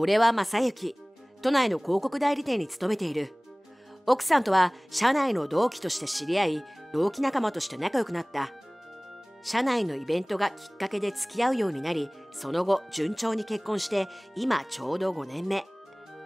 俺は正幸都内の広告代理店に勤めている。奥さんとは社内の同期として知り合い同期仲間として仲良くなった。社内のイベントがきっかけで付き合うようになりその後順調に結婚して今ちょうど5年目。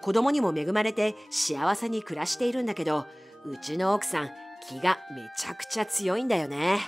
子供にも恵まれて幸せに暮らしているんだけどうちの奥さん気がめちゃくちゃ強いんだよね。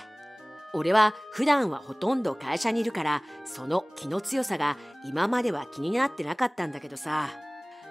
俺は普段はほとんど会社にいるからその気の強さが今までは気になってなかったんだけどさ。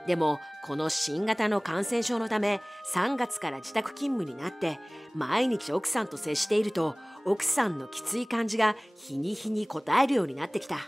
でもこの新型の感染症のため3月から自宅勤務になって毎日奥さんと接していると奥さんのきつい感じが日に日に応えるようになってきた。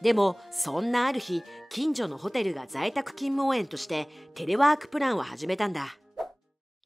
でもそんなある日近所のホテルが在宅勤務応援としてテレワークプランを始めたんだ。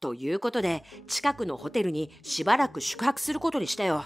ということで近くのホテルにしばらく宿泊することにしたよ。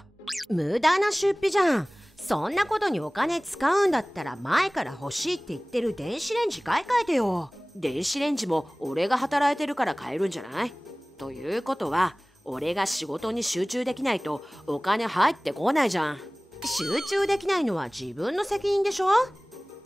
無駄な出費じゃん。そんなことにお金使うんだったら前から欲しいって言ってる電子レンジ買い替えてよ。電子レンジも俺が働いてるから買えるんじゃない？ということは俺が仕事に集中できないとお金入ってこないじゃん。集中できないのは自分の責任でしょ？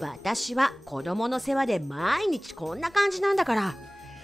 私は子供の世話で毎日こんな感じなんだから。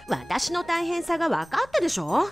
私の大変さが分かったでしょ？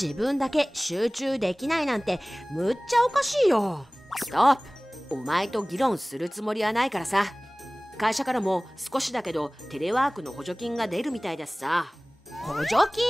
自分だけ集中できないなんてむっちゃおかしいよ。ストップお前と議論するつもりはないからさ。会社からも少しだけどテレワークの補助金が出るみたいだしさ。補助金？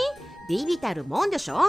ビビたるもんでしょ？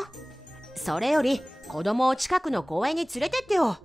それより子供を近くの公園に連れてってよ。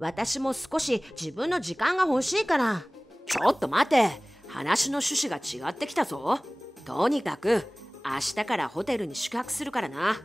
私も少し自分の時間が欲しいから。ちょっと待て。話の趣旨が違ってきたぞ。とにかく明日からホテルに宿泊するからな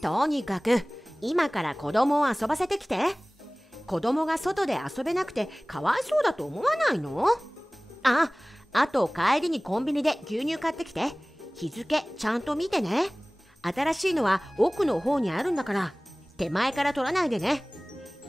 とにかく今から子供を遊ばせてきて。子供が外で遊べなくてかわいそうだと思わないの？ああと帰りにコンビニで牛乳買ってきて。日付ちゃんと見てね。新しいのは奥の方にあるんだから。手前から取らないでね。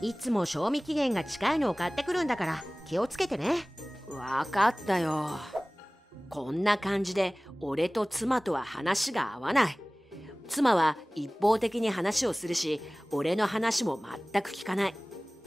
いつも賞味期限が近いのを買ってくるんだから。気をつけてね。わかったよ。こんな感じで俺と妻とは話が合わない。妻は一方的に話をするし俺の話も全く聞かない。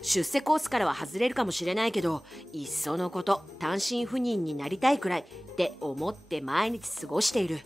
出世コースからは外れるかもしれないけどいっそのこと単身赴任になりたいくらいって思って毎日過ごしている。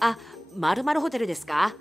あまるまるホテルですか？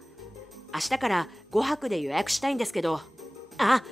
明日から5泊で予約したいんですけど。あ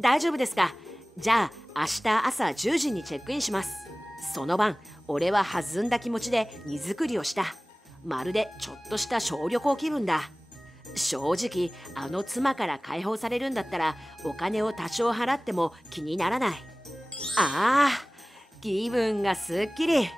大丈夫ですか？じゃあ明日朝10時にチェックインします。その晩俺は弾んだ気持ちで荷造りをした。まるでちょっとした小旅行気分だ。正直あの妻から解放されるんだったらお金を多少払っても気にならない。ああ気分がすっきり。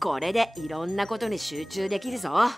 これでいろんなことに集中できるぞ。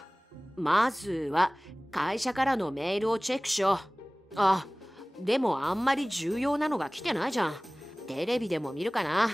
まずは会社からのメールをチェックしよう。あでもあんまり重要なのが来てないじゃん。テレビでも見るかな。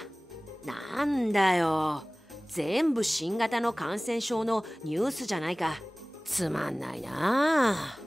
なんだよ。全部新型の感染症のニュースじゃないか。つまんないな。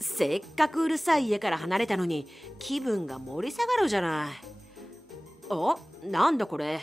せっかくうるさい家から離れたのに気分が盛り下がるじゃない。おなんだこれ。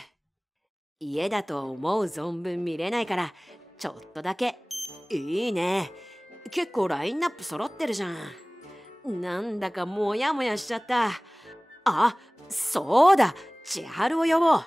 家だと思う存分見れないからちょっとだけいいね。結構ラインナップ揃ってるじゃん。なんだかモヤモヤしちゃった。あそうだ。千春を呼ぼう。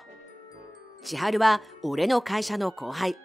千春は俺の会社の後輩。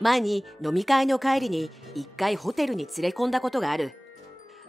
前に飲み会の帰りに一回ホテルに連れ込んだことがある。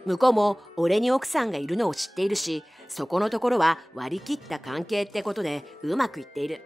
向こうも俺に奥さんがいるのを知っているしそこのところは割り切った関係ってことでうまくいっている。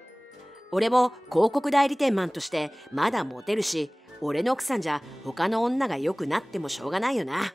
俺も広告代理店マンとしてまだモテるし俺の奥さんじゃ他の女が良くなってもしょうがないよな。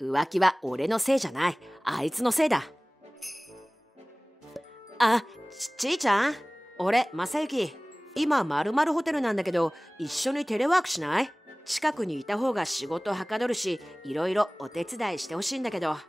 浮気は俺のせいじゃない。あいつのせいだ。あちちいちゃん。俺正幸。今まるまるホテルなんだけど一緒にテレワークしない？近くにいた方が仕事はかどるしいろいろお手伝いしてほしいんだけど。あ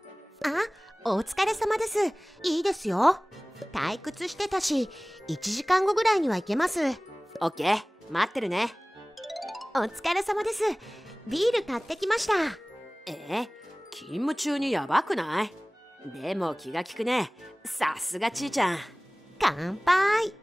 お疲れ様です。いいですよ。退屈してたし1時間後ぐらいには行けます。オッケー。待ってるね。お疲れ様です。ビール買ってきました。え？勤務中にやばくない？でも気が利くね。さすがちーちゃん。乾杯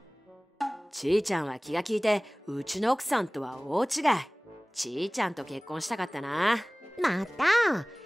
ちーちゃんは気が利いてうちの奥さんとは大違い。ちーちゃんと結婚したかったな。また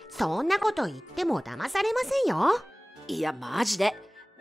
そんなこと言っても騙されませんよ。いやマジで。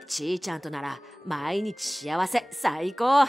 ちーちゃんとなら毎日幸せ最高。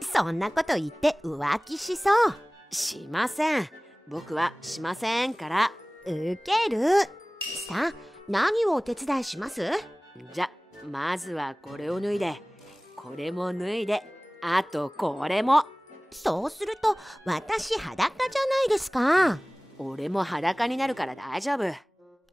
そんなこと言って浮気しそう。しません。僕はしませんから。ウケる。さあ何をお手伝いします？じゃまずはこれを脱いでこれも脱いであとこれも。そうすると私裸じゃないですか。俺も裸になるから大丈夫。え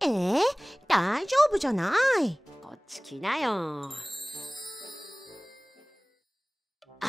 ー、大丈夫じゃない。こっち来なよ。あ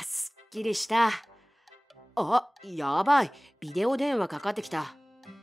ーすっきりした。あやばい。ビデオ電話かかってきた。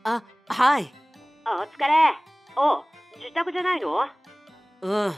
あはい。お疲れ。お自宅じゃないの？うん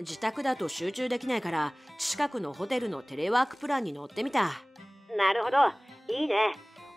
自宅だと集中できないから近くのホテルのテレワークプランに乗ってみた。なるほど。いいね。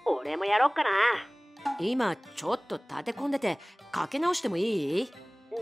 俺もやろっかな。今ちょっと立て込んでてかけ直してもいい？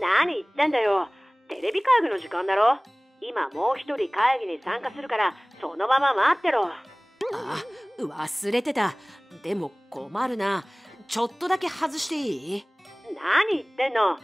何言ってんだよ。テレビ会議の時間だろ。今もう一人会議に参加するからそのまま待ってろ。あ忘れてた。でも困るな。ちょっとだけ外していい？何言ってんの。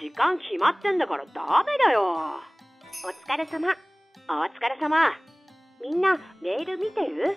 時間決まってんだからダメだよお疲れ様。お疲れ様。みんなメール見てる？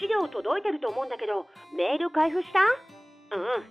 資料届いてると思うんだけどメール開封した？うん。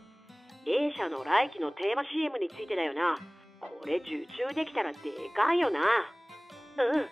A 社の来期のテーマ CM についてだよな。これ受注できたらでかいよな。うん。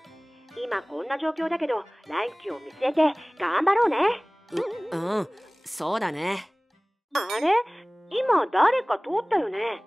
今こんな状況だけど来期を見据えて頑張ろうね。ううん。そうだね。あれ？今誰か通ったよね？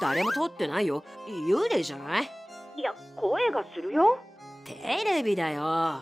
誰も通ってないよ。幽霊じゃない？いや声がするよ。テレビだよ。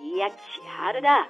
いや千春だ。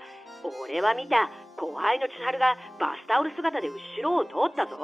俺は見た後輩の千春がバスタオル姿で後ろを通ったぞ。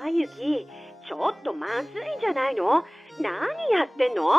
正幸ちょっとまずいんじゃないの？何やってんの？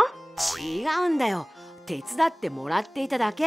違うんだよ。手伝ってもらっていただけ。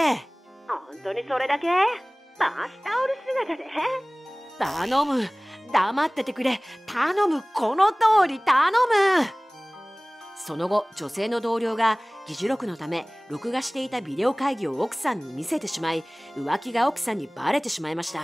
本当にそれだけ？バスタオル姿で？頼む。黙っててくれ。頼む。この通り頼むその後女性の同僚が議事録のため録画していたビデオ会議を奥さんに見せてしまい浮気が奥さんにバレてしまいました。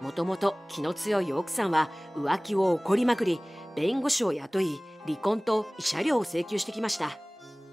もともと気の強い奥さんは浮気を怒りまくり弁護士を雇い離婚と慰謝料を請求してきました。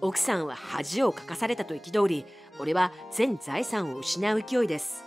奥さんは恥をかかされたと憤り俺は全財産を失う勢いです。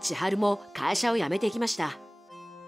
千春も会社を辞めていきました。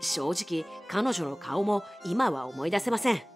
正直彼女の顔も今は思い出せません。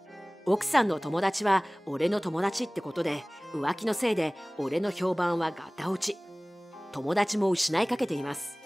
奥さんの友達は俺の友達ってことで浮気のせいで俺の評判はガタ落ち。友達も失いかけています。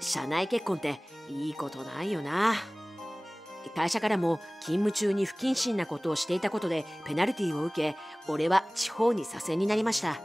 社内結婚っていいことないよな。会社からも勤務中に不謹慎なことをしていたことでペナルティを受け俺は地方に左遷になりました。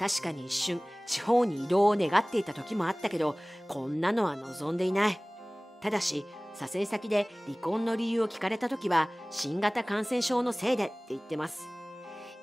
確かに一瞬地方に移動を願っていた時もあったけどこんなのは望んでいない。ただし左遷先で離婚の理由を聞かれた時は新型感染症のせいでって言ってます。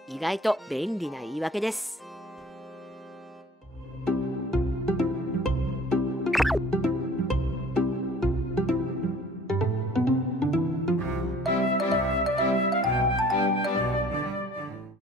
意外と便利な言い訳です。